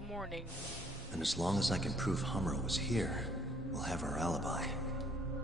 morning. And as long as I can prove Hummer was here, we'll have our alibi.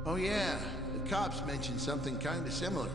Oh yeah, the cops mentioned something kinda similar.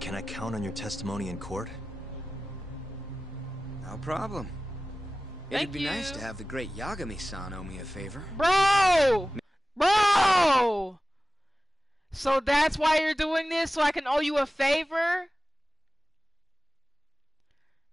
Can I count on your testimony in court? No problem. Thank It'd be nice to have the great Yagami-san owe me a favor. Bro! Bro! So that's why you're doing this? So I can owe you a favor?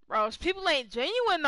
Bro, people ain't genuine no